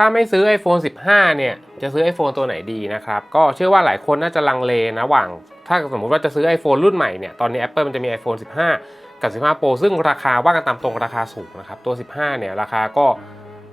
ถ้าไม่ซื้อ iPhone 15 เนี่ย จะซื้อ iPhone ตัวไหนดีนะครับ ก็เชื่อว่าหลายคนน่าจะลังเลนะหว่าง ถ้าสมมุติว่าจะซื้อ iPhone รุ่นใหม่เนี่ย ตอนนี้ Apple มันจะมี iPhone 15 กับ 15 Pro ซึ่งราคาว่ากันตามตรงราคาสูงนะครับ ตัว 15 เนี่ย ราคาก็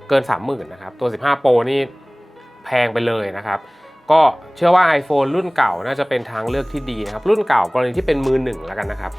เกิน 30,000นะครับ ตัว 15 Pro นี่แพงไปเลยนะครับ ก็เชื่อว่า iPhone รุ่นเก่าน่าจะเป็นทางเลือกที่ดีนะครับ รุ่นเก่ากรณีที่เป็นมือหนึ่งแล้วกันนะครับ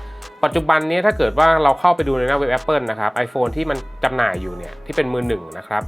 ปัจจุบันนี้ถ้าเกิดว่าเราเข้าไปดูในหน้าเว็บ Apple นะครับ iPhone ที่มันจำหน่ายอยู่เนี่ยที่เป็นมือหนึ่งนะครับ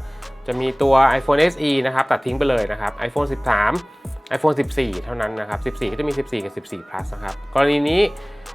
จะมีตัว iPhone SE นะครับตัดทิ้งไปเลยนะครับ iPhone 13 iPhone 14 เท่านั้นนะครับ 14 ก็จะมี 14 กับ 14 plus นะครับกรณีนี้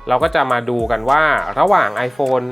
เราก็จะมาดูกันว่าระหว่าง iPhone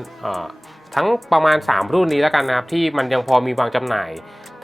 ทั้งประมาณ 3 รุ่นนี้แล้วกันนะครับ ที่มันยังพอมีวางจำหน่าย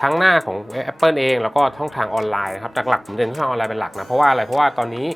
ทั้งหน้าของ Apple เอง แล้วก็ช่องทางออนไลน์นะครับหลักๆผมเน้นช่องทางออนไลน์เป็นหลักนะเพราะว่าอะไรเพราะว่าตอนนี้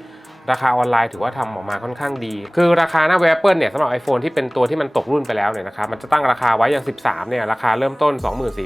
ราคาออนไลน์ถือว่าทำออกมาค่อนข้างดี คือราคาหน้าเว็บ Apple เนี่ยสำหรับ iPhone ที่เป็นตัวที่มันตกรุ่นไปแล้วเนี่ยนะครับมันจะตั้งราคาไว้อย่าง 13เนี่ยราคาเริ่มต้น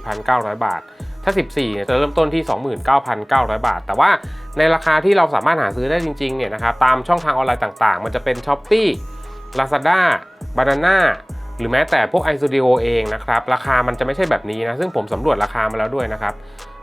24,900 บาท ถ้า 14เนี่ยจะเริ่มต้นที่ 29,900 บาท แต่ว่าในราคาที่เราสามารถหาซื้อได้จริงๆเนี่ยนะครับตามช่องทางออนไลน์ต่างๆ มันจะเป็น Shopee Lazada Banana หรือแม้แต่พวก iStudio เองนะครับ ราคามันจะไม่ใช่แบบนี้นะ ซึ่งผมสำรวจราคามาแล้วด้วยนะครับ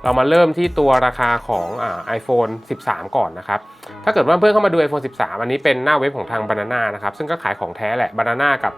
เรามาเริ่มที่ตัวราคาของไอ่า iPhone 13 ก่อนนะครับ ถ้าเกิดว่าเพื่อนเข้ามาดู iPhone 13 อันนี้เป็นหน้าเว็บของทาง Banana นะครับ ซึ่งก็ขายของแท้แหละ Banana กับ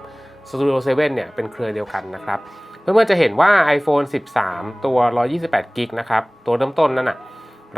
Studio 7เนี่ยเป็นเครือเดียวกันนะครับ เพื่อนๆจะเห็นว่า iPhone 13 ตัว 128กิกนะครับ ตัวเริ่มต้นนั่นน่ะ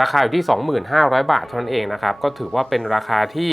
ราคาอยู่ที่ 2,500 บาทเท่านั้นเองนะครับ ก็ถือว่าเป็นราคาที่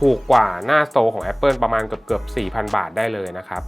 ถูกกว่าหน้าโตร์ของ Apple ประมาณเกือบเกือบ4,000 บาทได้เลยนะครับ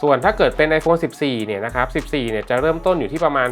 ส่วนถ้าเกิดเป็น iPhone 14 เนี่ยนะครับ 14 เนี่ยจะเริ่มต้นอยู่ที่ประมาณ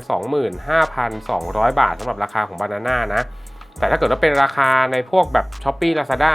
25,200 บาทสำหรับราคาของ Banana นะ แต่ถ้าเกิดว่าเป็นราคาในพวกแบบ Shopee Lazada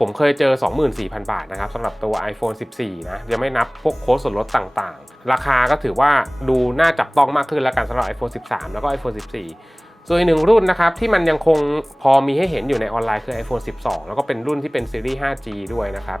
ผมเคยเจอ 24,000 บาทนะครับสำหรับตัว iPhone 14 นะ ยังไม่นับพวกโค้ดส่วนลดต่างๆ ราคาก็ถือว่าดูน่าจับต้องมากขึ้นแล้วกันสำหรับ iPhone 13 แล้วก็ iPhone 14 ส่วนอีกหนึ่งรุ่นนะครับที่มันยังคงพอมีให้เห็นอยู่ในออนไลน์คือ iPhone 12 แล้วก็เป็นรุ่นที่เป็นซีรีส์ 5G ด้วยนะครับ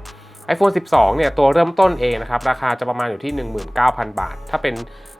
iPhone 12 เนี่ย ตัวเริ่มต้นเองนะครับ ราคาจะประมาณอยู่ที่ 19,000 บาท ถ้าเป็น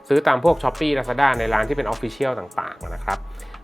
ซื้อตามพวก Shopee Lazada ในร้านที่เป็น Official ต่าง ๆ นะครับ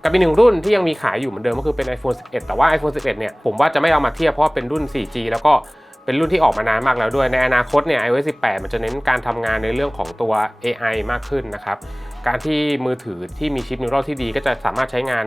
กับอีกหนึ่งรุ่นที่ยังมีขายอยู่เหมือนเดิมก็คือเป็น iPhone 11 แต่ว่า iPhone 11 เนี่ย ผมว่าจะไม่เอามาเทียบเพราะเป็นรุ่น 4G แล้วก็เป็นรุ่นที่ออกมานานมากแล้วด้วย ในอนาคตเนี่ย iOS 18 มันจะเน้นการทำงานในเรื่องของตัว AI มากขึ้นนะครับ การที่มือถือที่มีชิปนิวรัลที่ดีก็จะสามารถใช้งาน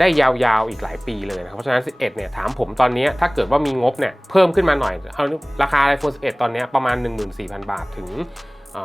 ได้ยาวๆอีกหลายปีเลยนะครับ เพราะฉะนั้น 11 เนี่ยถามผมตอนนี้ถ้าเกิดว่ามีงบเนี่ยเพิ่มขึ้นมาหน่อย เอาราคา iPhone 11 ตอนนี้ประมาณ 14,000 บาทถึง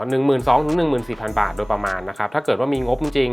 หนึ่งหมื่นสองถึงหนึ่งหมื่นสี่พันบาทโดยประมาณนะครับ ถ้าเกิดว่ามีงบจริง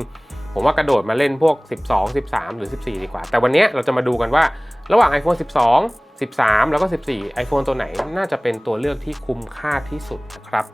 ผมว่ากระโดดมาเล่นพวก 12 13 หรือ 14 ดีกว่า แต่วันนี้เราจะมาดูกันว่าระหว่าง iPhone 12 13 แล้วก็ 14 iPhone ตัวไหนน่าจะเป็นตัวเลือกที่คุ้มค่าที่สุดนะครับ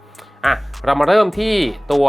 อะ เรามาเริ่มที่ตัว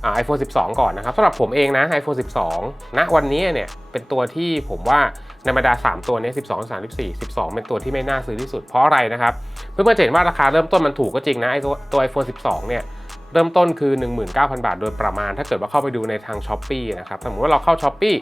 ไอ่า iPhone 12 ก่อนนะครับสำหรับผมเองนะ iPhone 12ณวันนี้เนี่ยเป็นตัวที่ผมว่าในบรรดา 3 ตัวนี้ 12 34 12 เป็นตัวที่ไม่น่าซื้อที่สุดเพราะอะไรนะครับ เพื่อนๆจะเห็นว่าราคาเริ่มต้นมันถูกก็จริงนะไอตัวตัว iPhone 12 เนี่ยเริ่มต้นคือ 19,000 บาทโดยประมาณ ถ้าเกิดว่าเข้าไปดูในทาง s h อ p e e นะครับสมมติว่าเราเข้า s h อ p e e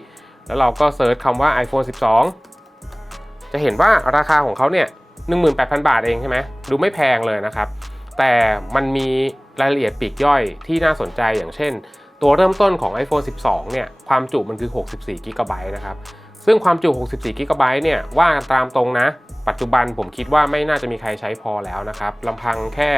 แล้วเราก็เซิร์ชคำว่า iPhone 12 จะเห็นว่าราคาของเขาเนี่ย18,000 บาทเองใช่ไหมดูไม่แพงเลยนะครับ แต่มันมี รายละเอียดปีกย่อยที่น่าสนใจอย่างเช่น ตัวเริ่มต้นของ iPhone 12 เนี่ย ความจุมันคือ 64 g b นะครับ ซึ่งความจุ 64 g b เนี่ย ว่ากันตามตรงนะ ปัจจุบันผมคิดว่าไม่น่าจะมีใครใช้พอแล้วนะครับลำพังแค่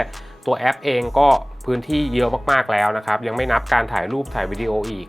ตัวแอปเองก็พื้นที่เยอะมากๆแล้วนะครับ ยังไม่นับการถ่ายรูปถ่ายวิดีโออีก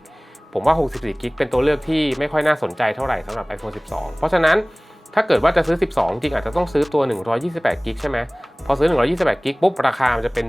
ผมว่า 64กิกเป็นตัวเลือกที่ไม่ค่อยน่าสนใจเท่าไหร่สำหรับ iPhone 12 เพราะฉะนั้น ถ้าเกิดว่าจะซื้อ 12จริงอาจจะต้องซื้อตัว 128 กิกใช่ไหมพอซื้อ 128 กิกปุ๊บ ราคามันจะเป็น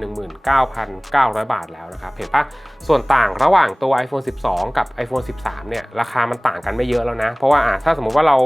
19,900 บาทแล้วนะครับ เห็นปะส่วนต่างระหว่างตัว iPhone 12 กับ iPhone 13 เนี่ย ราคามันต่างกันไม่เยอะแล้วนะ เพราะว่าถ้าสมมุติว่าเรา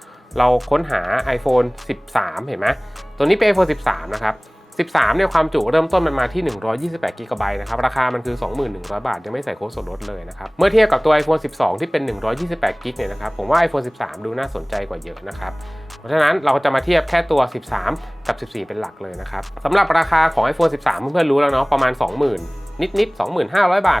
เราค้นหา iPhone 13 เห็นไหมตัวนี้เป็น iPhone 13 นะครับ 13เนี่ยความจุเริ่มต้นมันมาที่ 128 กิกะไบต์นะครับ ราคามันคือ 21,000 บาท ยังไม่ใส่โค้ดส่วนลดเลยนะครับ เมื่อเทียบกับตัว iPhone 12 ที่เป็น 128 กิกเนี่ยนะครับ ผมว่า iPhone 13 ดูน่าสนใจกว่าเยอะนะครับ เพราะฉะนั้นเราจะมาเทียบแค่ตัว 13 กับ 14 เป็นหลักเลยนะครับสำหรับราคาของ iPhone 13 เพื่อนๆรู้แล้วเนาะประมาณ 20,000นิดๆ25,000 บาท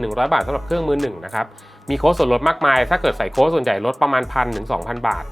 2,100 บาทสำหรับเครื่องมือหนึ่งนะครับ มีโค้ดส่วนลดมากมาย ถ้าเกิดใส่โค้ดส่วนใหญ่ลดประมาณ1,000ถึง2,000 บาท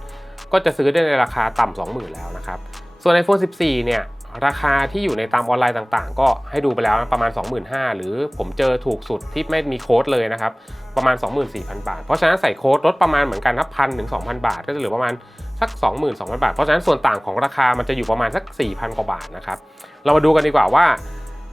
ก็จะซื้อได้ในราคาต่ำ20,000 แล้วนะครับ ส่วน iPhone 14 เนี่ย ราคาที่อยู่ในตามออนไลน์ต่างๆ ก็ให้ดูไปแล้วประมาณ 25,000 หรือผมเจอถูกสุดที่ไม่มีโค้ดเลยนะครับ ประมาณ 24,000 บาท เพราะฉะนั้นใส่โค้ดลดประมาณเหมือนกันนะพันถึง2,000 บาท ก็จะเหลือประมาณสัก 22,000 บาท เพราะฉะนั้นส่วนต่างของราคามันจะอยู่ประมาณสัก 4,000 กว่าบาทนะครับ เรามาดูกันดีกว่าว่า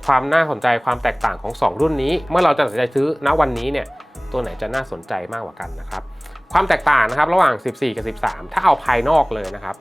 ความน่าสนใจความแตกต่างของ 2 รุ่นนี้ เมื่อเราจะตัดสินใจซื้อณวันนี้เนี่ยตัวไหนจะน่าสนใจมากกว่ากันนะครับความแตกต่างนะครับระหว่าง 14 กับ 13 ถ้าเอาภายนอกเลยนะครับ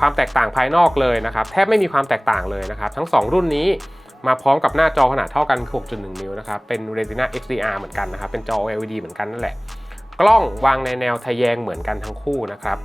ความแตกต่างภายนอกเลยนะครับ แทบไม่มีความแตกต่างเลยนะครับ ทั้ง 2 รุ่นนี้มาพร้อมกับหน้าจอขนาดเท่ากัน 6.1 นิ้วนะครับ เป็น Retina XDR เหมือนกันนะครับ เป็นจอ LED เหมือนกันนั่นแหละ กล้องวางในแนวทะแยงเหมือนกันทั้งคู่นะครับ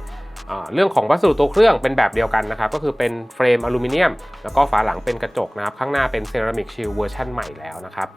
เรื่องของวัสดุตัวเครื่องเป็นแบบเดียวกันนะครับ ก็คือเป็นเฟรมอลูมิเนียม แล้วก็ฝาหลังเป็นกระจกนะครับ ข้างหน้าเป็นเซรามิกชิลเวอร์ชันใหม่แล้วนะครับ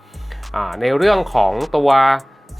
ในเรื่องของตัว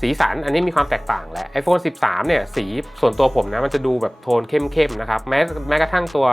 สีสันอันนี้มีความแตกต่างและ iPhone 13 เนี่ยสีส่วนตัวผมนะมันจะดูแบบโทนเข้มๆนะครับแม้แม้กระทั่งตัว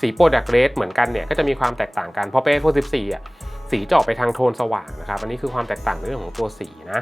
สีโปรดักเรสเหมือนกันเนี่ยก็จะมีความแตกต่างกันพอเป็น iPhone 14 อะสีจะออกไปทางโทนสว่างนะครับอันนี้คือความแตกต่างในเรื่องของตัวสีนะ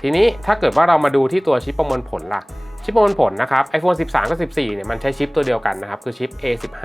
ทีนี้ถ้าเกิดว่าเรามาดูที่ตัวชิปประมวลผลล่ะชิปประมวลผลนะครับ iPhone 13 กับ 14 เนี่ยมันใช้ชิปตัวเดียวกันนะครับคือชิป A15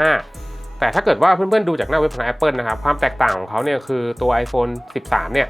แต่ถ้าเกิดว่าเพื่อนๆดูจากหน้าเว็บของ Apple นะครับความแตกต่างของเขาเนี่ยคือตัว iPhone 13 เนี่ย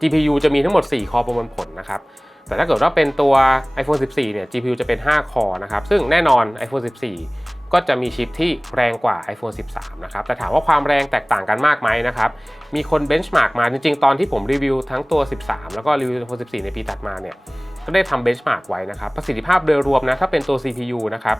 GPU จะมีทั้งหมด 4 คอประมวลผลนะครับ แต่ถ้าเกิดว่าเป็นตัว iPhone 14 เนี่ย GPU จะเป็น 5 คอนะครับ ซึ่งแน่นอน iPhone 14 ก็จะมีชิปที่แรงกว่า iPhone 13 นะครับ แต่ถามว่าความแรงแตกต่างกันมากไหมนะครับ มีคนเบนช์มาร์กมาจริงๆ ตอนที่ผมรีวิวทั้งตัว 13 แล้วก็รีวิว iPhone 14 ในปีถัดมาเนี่ย ก็ได้ทำเบนช์มาร์กไว้นะครับ ประสิทธิภาพโดยรวมนะ ถ้าเป็นตัว CPU นะครับ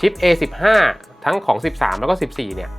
ชิป A15 ทั้งของ 13 แล้วก็ 14 เนี่ย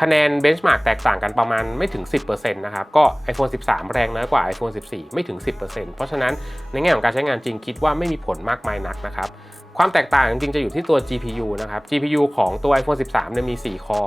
คะแนนเบนช์มาร์กแตกต่างกันประมาณไม่ถึง 10%นะครับ ก็ iPhone 13 แรงน้อยกว่า iPhone 14 ไม่ถึง 10%เพราะฉะนั้นในแง่ของการใช้งานจริงคิดว่าไม่มีผลมากมายนักนะครับ ความแตกต่างจริงๆจะอยู่ที่ตัว GPU นะครับ GPU ของตัว iPhone 13เนี่ยมี 4 คอ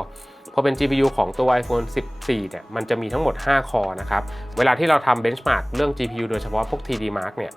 พอเป็น GPU ของตัว iPhone 14 เนี่ย มันจะมีทั้งหมด 5 คอนะครับ เวลาที่เราทำ benchmark เรื่อง GPU โดยเฉพาะพวก TD Mark เนี่ย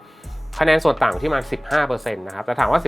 คะแนนส่วนต่างที่มัน15%นะครับ แต่ถามว่า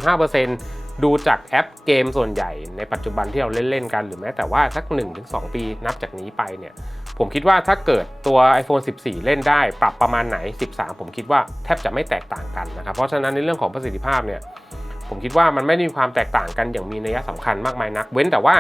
15%ดูจากแอปเกมส่วนใหญ่ในปัจจุบันที่เราเล่น ๆ กัน หรือแม้แต่ว่าสัก 1-2 ปีนับจากนี้ไปเนี่ย ผมคิดว่าถ้าเกิดตัว iPhone 14 เล่นได้ ปรับประมาณไหน 13 ผมคิดว่าแทบจะไม่แตกต่างกันนะครับ เพราะฉะนั้นในเรื่องของประสิทธิภาพเนี่ย ผมคิดว่ามันไม่ได้มีความแตกต่างกันอย่างมีนัยสำคัญมากมายนัก เว้นแต่ว่า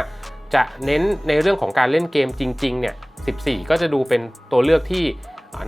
จะเน้นในเรื่องของการเล่นเกมจริง ๆ เนี่ย 14 ก็จะดูเป็นตัวเลือกที่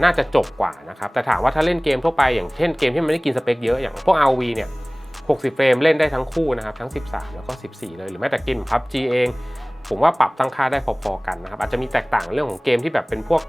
น่าจะจบกว่านะครับ แต่ถามว่าถ้าเล่นเกมทั่วไปอย่างเช่นเกมที่มันไม่ได้กินสเปคเยอะอย่างพวก RV เนี่ย 60 เฟรมเล่นได้ทั้งคู่นะครับ ทั้ง 13 แล้วก็ 14 เลย หรือแม้แต่เกม PUBG เอง ผมว่าปรับตั้งค่าได้พอๆกันนะครับ อาจจะมีแตกต่างเรื่องของเกมที่แบบเป็นพวก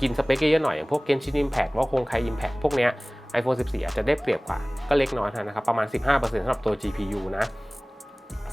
กินสเปคเยอะหน่อยอย่างพวกเกมชิน Impact ว่าคงไค Impact พวกเนี้ย iPhone 14 อาจจะได้เปรียบกว่า ก็เล็กน้อยนั้นนะครับ ประมาณ 15%สำหรับตัว GPU นะ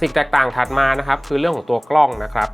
สิ่งแตกต่างถัดมานะครับคือเรื่องของตัวกล้องนะครับ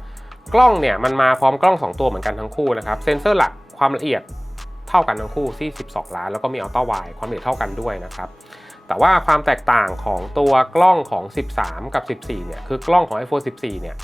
กล้องเนี่ยมันมาพร้อมกล้อง 2 ตัวเหมือนกันทั้งคู่นะครับ เซนเซอร์หลักความละเอียด เท่ากันทั้งคู่ที่ 12 ล้าน แล้วก็มีอัลตร้าไวความละเอียดเท่ากันด้วยนะครับแต่ว่าความแตกต่างของตัวกล้องของ 13 กับ 14 เนี่ยคือกล้องของ iPhone 14 เนี่ย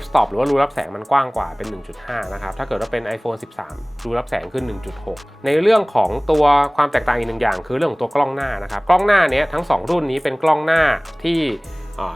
f stop หรือว่ารูรับแสงมันกว้างกว่าเป็น 1.5 นะครับ ถ้าเกิดว่าเป็น iPhone 13 รูรับแสงขึ้น 1.6 ในเรื่องของตัวความแตกต่างอีกหนึ่งอย่าง คือเรื่องของตัวกล้องหน้านะครับ กล้องหน้าเนี้ยทั้ง 2 รุ่นนี้เป็นกล้องหน้าที่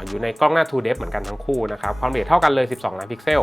อยู่ในกล้องหน้า True Depth เหมือนกันทั้งคู่นะครับ ความละเอียดเท่ากันเลย 12 ล้านพิกเซล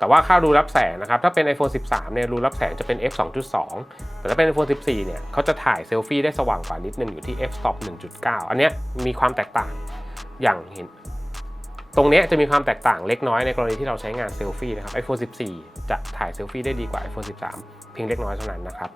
แต่ว่าค่ารูรับแสงนะครับ ถ้าเป็น iPhone 13 เนี่ยรูรับแสงจะเป็น f 2.2 แต่ถ้าเป็น iPhone 14 เนี่ยเขาจะถ่ายเซลฟี่ได้สว่างกว่านิดนึงอยู่ที่ f stop 1.9 อันเนี้ยมีความแตกต่างอย่างเห็น ตรงนี้จะมีความแตกต่างเล็กน้อยในกรณีที่เราใช้งานเซลฟี่นะครับ iPhone 14 จะถ่ายเซลฟี่ได้ดีกว่า iPhone 13 เพียงเล็กน้อยเท่านั้นนะครับ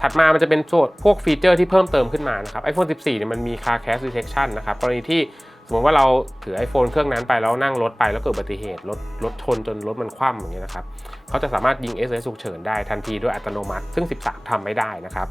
ถัดมามันจะเป็นส่วนพวกฟีเจอร์ที่เพิ่มเติมขึ้นมานะครับ iPhone 14 เนี่ยมันมี Car Crash Detection นะครับ กรณีที่ สมมติว่าเราถือ iPhone เครื่องนั้นไปแล้วนั่งรถไปแล้วเกิดอุบัติเหตุรถรถชนจนรถมันคว่ำอย่างเงี้ยนะครับเขาจะสามารถยิง SOS ฉุกเฉินได้ทันทีด้วยอัตโนมัติ ซึ่ง 13ทำไม่ได้นะครับ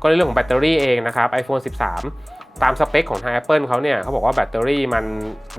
ก็ในเรื่องของแบตเตอรี่เองนะครับ iPhone 13 ตามสเปคของทาง Apple เขาเนี่ยเขาบอกว่าแบตเตอรี่มัน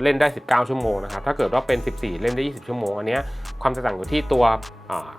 เล่นได้ 19 ชั่วโมงนะครับถ้าเกิดว่าเป็น 14 เล่นได้ 20 ชั่วโมง อันเนี้ยความแตกต่างอยู่ที่ตัวอ่า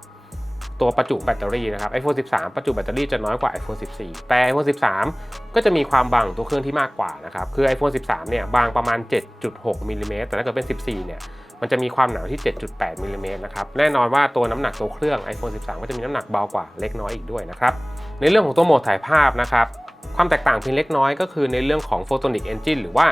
ตัวประจุแบตเตอรี่นะครับ iPhone 13 ประจุแบตเตอรี่จะน้อยกว่า iPhone 14 แต่ iPhone 13 ก็จะมีความบางตัวเครื่องที่มากกว่านะครับ คือ iPhone 13 เนี่ยบางประมาณ 7.6มิลลิเมตรแต่ถ้าเกิดเป็น 14 เนี่ย มันจะมีความหนาที่ 7.8มิลลิเมตรนะครับ แน่นอนว่าตัวน้ำหนักตัวเครื่อง iPhone 13 ก็จะมีน้ำหนักเบากว่าเล็กน้อยอีกด้วยนะครับ ในเรื่องของตัวโหมดถ่ายภาพนะครับ ความแตกต่างเพียงเล็กน้อยก็คือในเรื่องของ Photonic Engine หรือว่า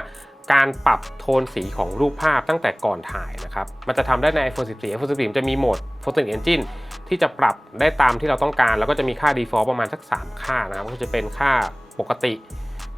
การปรับโทนสีของรูปภาพตั้งแต่ก่อนถ่ายนะครับ มันจะทำได้ใน iPhone 14 iPhone 14 จะมีโหมด Photo Engine ที่จะปรับได้ตามที่เราต้องการ แล้วก็จะมีค่า default ประมาณสัก 3 ค่านะครับ ก็จะเป็นค่าปกติ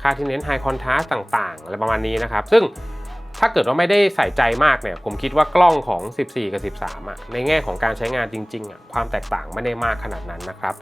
ค่าที่เน้น High Contrast ต่างๆ อะไรประมาณนี้นะครับ ซึ่งถ้าเกิดว่าไม่ได้ใส่ใจมากเนี่ย ผมคิดว่ากล้องของ 14 กับ 13อะ ในแง่ของการใช้งานจริงๆอะ ความแตกต่างไม่ได้มากขนาดนั้นนะครับ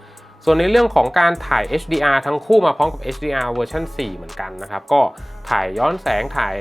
ส่วนในเรื่องของการถ่าย HDR ทั้งคู่มาพร้อมกับ HDR เวอร์ชัน4 เหมือนกันนะครับ ก็ถ่ายย้อนแสงถ่าย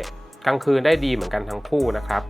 กลางคืนได้ดีเหมือนกันทั้งคู่นะครับ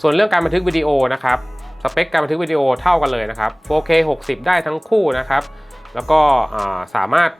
ส่วนเรื่องการบันทึกวิดีโอนะครับสเปคการบันทึกวิดีโอเท่ากันเลยนะครับ 4K 60 ได้ทั้งคู่นะครับ แล้วก็สามารถ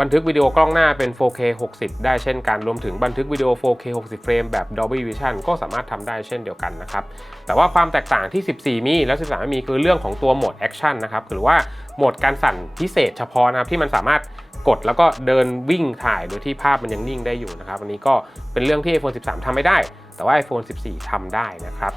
บันทึกวิดีโอกล้องหน้าเป็น 4K 60 ได้เช่นกัน รวมถึงบันทึกวิดีโอ 4K 60 เฟรมแบบ Dolby Vision ก็สามารถทำได้เช่นเดียวกันนะครับ แต่ว่าความแตกต่างที่ 14 มีแล้ว13ไม่มีคือเรื่องของตัวโหมด Action นนะครับ หรือว่าโหมดการสั่นพิเศษเฉพาะนะครับที่มันสามารถกดแล้วก็เดินวิ่งถ่ายโดยที่ภาพมันยังนิ่งได้อยู่นะครับอันนี้ก็เป็นเรื่องที่ iPhone 13ทำไม่ได้ แต่ว่า iPhone 14ทำได้นะครับ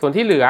ส่วนที่เหลือ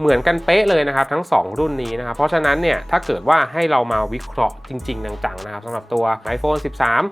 เหมือนกันเป๊ะเลยนะครับทั้ง 2 รุ่นนี้นะครับเพราะฉะนั้นเนี่ยถ้าเกิดว่าให้เรามาวิเคราะห์จริง ๆ จังๆนะครับสำหรับตัว iPhone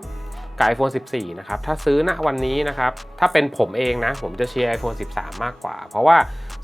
13 กับ iPhone 14 นะครับถ้าซื้อณวันนี้นะครับถ้าเป็นผมเองนะ ผมจะเชียร์ iPhone 13 มากกว่า เพราะว่า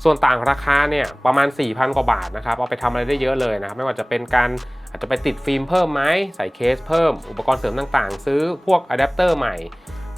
ส่วนต่างราคาเนี่ยประมาณ 4,000 กว่าบาทนะครับเอาไปทำอะไรได้เยอะเลยนะครับไม่ว่าจะเป็นการอาจจะไปติดฟิล์มเพิ่มไหมใส่เคสเพิ่ม อุปกรณ์เสริมต่างๆ ซื้อพวกอะแดปเตอร์ใหม่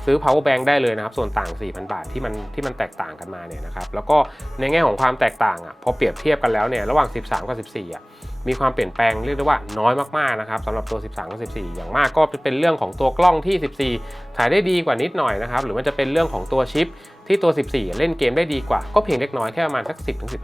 ซื้อ power bank ได้เลยนะครับ ส่วนต่าง 4,000 บาทที่มันที่มันแตกต่างกันมาเนี่ยนะครับแล้วก็ในแง่ของความแตกต่างอะพอเปรียบเทียบกันแล้วเนี่ยระหว่าง 13 กับ 14อะมีความเปลี่ยนแปลงเรียกได้ว่าน้อยมากๆนะครับสำหรับตัว 13 กับ 14 อย่างมากก็จะเป็นเรื่องของตัวกล้องที่ 14 ถ่ายได้ดีกว่านิดหน่อยนะครับหรือมันจะเป็นเรื่องของตัวชิปที่ตัว 14 เล่นเกมได้ดีกว่า ก็เพียงเล็กน้อยแค่ประมาณสัก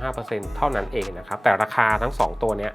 10-15%เท่านั้นเองนะครับแต่ราคาทั้ง 2 ตัวเนี้ย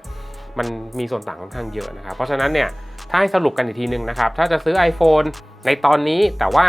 มันมีส่วนต่างค่อนข้างเยอะนะครับเพราะฉะนั้นเนี่ย ถ้าให้สรุปกันอีกทีหนึงนะครับ ถ้าจะซื้อ iPhone ในตอนนี้แต่ว่า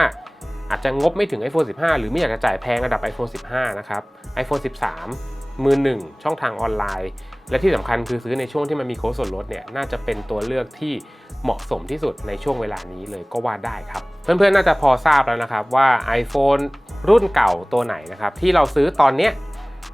อาจจะงบไม่ถึง iPhone 15 หรือไม่อยากจะจ่ายแพงระดับ iPhone 15 นะครับ iPhone 13 มือหนึ่งช่องทางออนไลน์ และที่สำคัญคือซื้อในช่วงที่มันมีโค้ดส่วนลดเนี่ยน่าจะเป็นตัวเลือกที่เหมาะสมที่สุดในช่วงเวลานี้เลยก็ว่าได้ครับ เพื่อนๆ น่าจะพอทราบแล้วนะครับว่า iPhone รุ่นเก่าตัวไหนนะครับที่เราซื้อตอนเนี้ย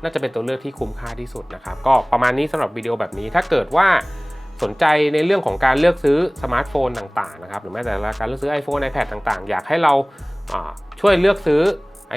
น่าจะเป็นตัวเลือกที่คุ้มค่าที่สุดนะครับ ก็ประมาณนี้สำหรับวิดีโอแบบนี้ถ้าเกิดว่า สนใจในเรื่องของการเลือกซื้อสมาร์ทโฟนต่างๆนะครับหรือแม้แต่การเลือกซื้อ iPhone iPad ต่างๆ อยากให้เราช่วยเลือกซื้อ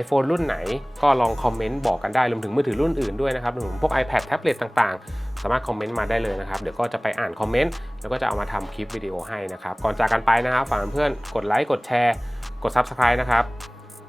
iPhone รุ่นไหนก็ลองคอมเมนต์บอกกันได้รวมถึงมือถือรุ่นอื่นด้วยนะครับรวมถึงพวก iPad แท็บเล็ตต่างๆ สามารถคอมเมนต์มาได้เลยนะครับ เดี๋ยวก็จะไปอ่านคอมเมนต์แล้วก็จะเอามาทำคลิปวิดีโอให้นะครับ ก่อนจากกันไปนะครับฝากเพื่อนกดไลค์กดแชร์ กด Subscribe นะครับ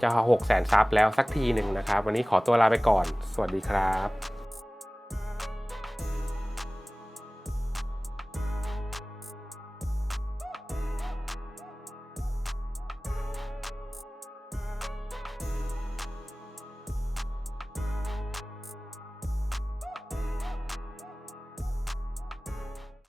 จะ6 0 0 0 0ซับแล้วสักทีหนึ่งนะครับ วันนี้ขอตัวลาไปก่อน สวัสดีครับ